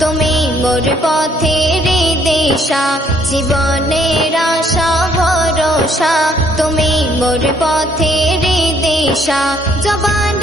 তুমি মোর পথের দিশা। জীবনের আশা ভরসা তুমি মোর পথের দিশা। জবানের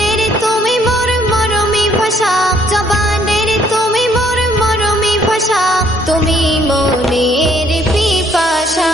ভাষা তুমি মনের পিপাসা।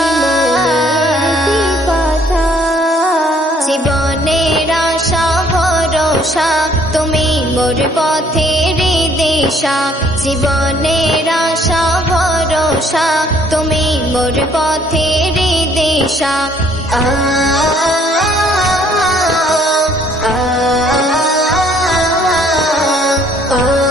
জীবনের আশা তুমি মোর পথের দিশা। জীবনের আশা ভরসা তুমি মোর পথের দিশা। আ,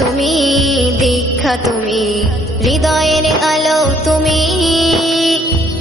তুমি, দীক্ষা তুমি, হৃদয়ের আলো তুমি।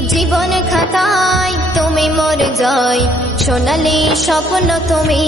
জীবন খাতায় তুমি মোর জয়, সোনালি স্বপ্ন তুমি।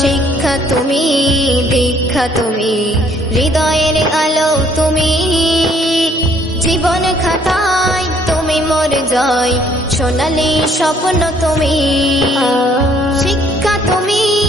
শিক্ষা তুমি, দীক্ষা তুমি, হৃদয়ের আলো তুমি। জীবন খাতায় তুমি মোর জয়, সোনালি স্বপ্ন তুমি। শিক্ষা তুমি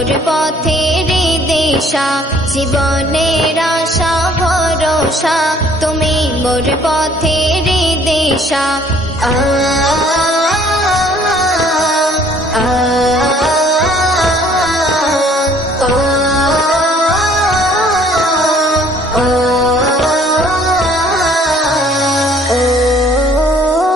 তুমি মোর পথের দিশা জীবনের আশা ভরসা তুমি মোর পথের দিশা। আ,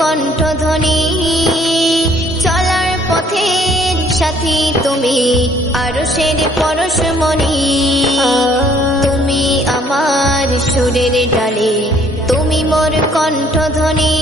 কণ্ঠধ্বনি। চলার পথের সাথী তুমি আরও সের পরশমণি তুমি আমার সুরের ডালে, তুমি মোর কণ্ঠধ্বনি।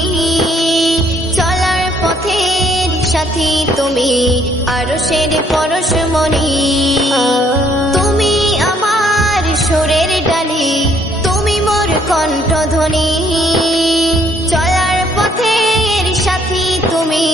চলার পথের সাথী তুমি আরও সের পরশমণি তুমি আমার সুরের ডালি, তুমি মোর কণ্ঠধ্বনি। তুমি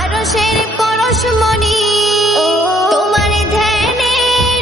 আরও সের পরশমণি তোমার ধ্যানে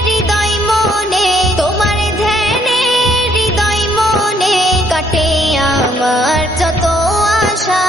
হৃদয় মনে তোমার ধ্যানে হৃদয় মনে কাটে আমার যত আশা।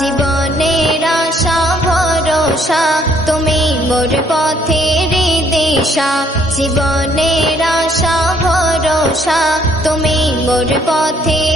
জীবনের আশা ভরসা তুমি মোর পথের দিশা। জীবনের আশা ভরসা তুমি মোর পথের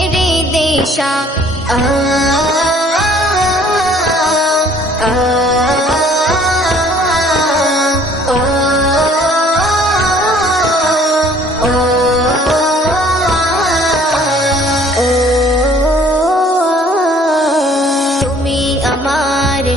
দিশা আ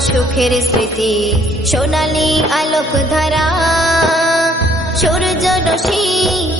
সুখের স্মৃতি সোনালি আলোক ধারা সূর্য রশি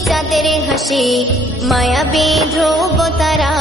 চাঁদের হাসি মায়াবী ধ্রুব তারা।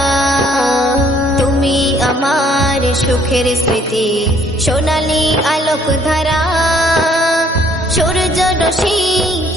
তুমি আমার সুখের স্মৃতি, সোনালি আলোক ধারা। সূর্য রশি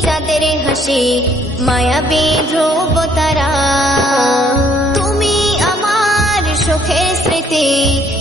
চাঁদের হাসি মায়াবী ধ্রুব তারা। তুমি আমার সুখের স্মৃতি,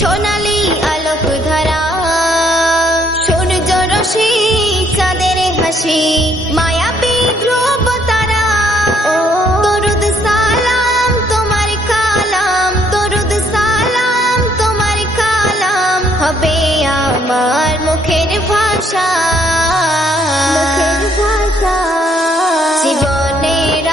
সোনালি আলোক ধারা। সূর্য রশি চাঁদের হাসি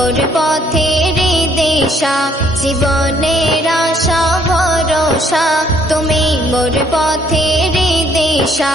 মোর পথের দিশা জীবনের আশা ভরসা তুমি মোর মোর পথের দিশা।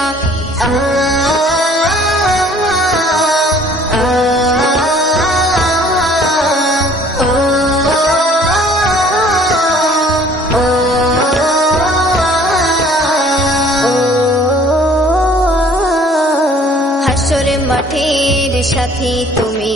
সাথী তুমি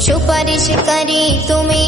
সুপারিশকারী তুমি।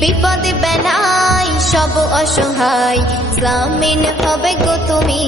বিপদ বেলায় সব অসহায় জামিন হবে গো তুমি।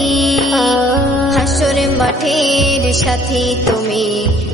হাসর মাঠের সাথী তুমি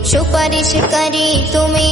সুপারিশকারী তুমি।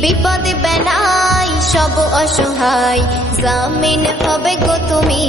বিপদ বেলায় সব অসহায় জামিন হবে গো তুমি।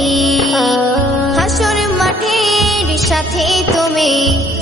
হাসর মাঠের সাথে তুমি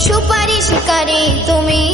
সুপারিশকারী তুমি।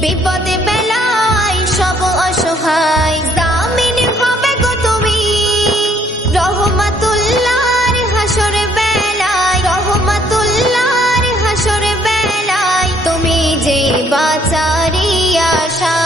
বিপদে বেলায় সব অসহায়। জামিন হবে গো তুমি। রহমাতুল্লাহর হাসর বেলায়, রহমাতুল্লাহর হাসর বেলায় তুমি যে বাচারি আশা।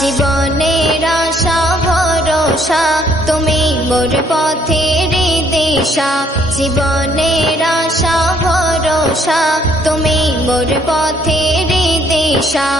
জীবনের আশা, ভরসা, তুমি মোর পথের দিশা। জীবনের আশা ভরসা তুমি মোর পথের দিশা।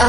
আ,